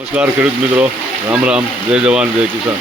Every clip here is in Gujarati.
નમસ્કાર ખેડૂત મિત્રો. રામ રામ. જય જવાન, જય કિસાન.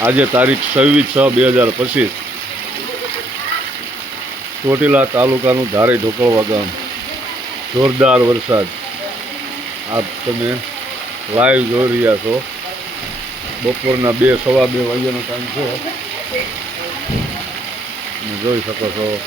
આજે તારીખ છવ્વીસ છ બે હજાર પચીસ. ચોટીલા તાલુકાનું ધારે ઢોકળવા ગામ. જોરદાર વરસાદ. આપ તમે લાઈવ જોઈ રહ્યા છો. બપોરના બે, સવા બે વાગ્યાનો ટાઈમ છે. તમે જોઈ શકો છો.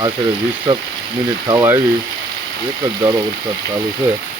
આશરે વીસક મિનિટ થવા આવી. એક જ ધારો વરસાદ ચાલુ છે.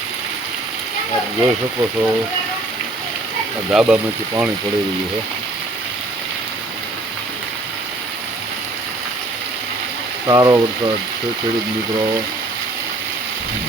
આપ જોઈ શકો છો. આ ધાબામાંથી પાણી પડી રહ્યું છે. સારો વરસાદ છે ખેડૂત મિત્રો.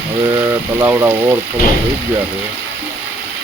હવે તલાવડા ઓવરફ્લો થઈ ગયા છે.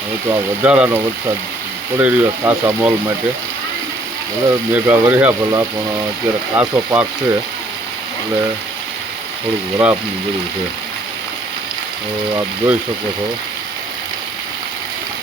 હવે તો આ વધારાનો વરસાદ પડી રહ્યો ખાસા મોલ માટે. ભલે મેઘા વર્યા ભલા, પણ અત્યારે કાસો પાક છે. એટલે થોડુંક વરાપની જરૂર છે. આપ જોઈ શકો છો.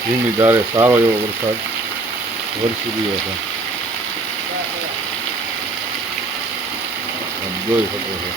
ધીમી ધારે સારો એવો વરસાદ વરસી રહ્યો છે. જોઈ શકો છો.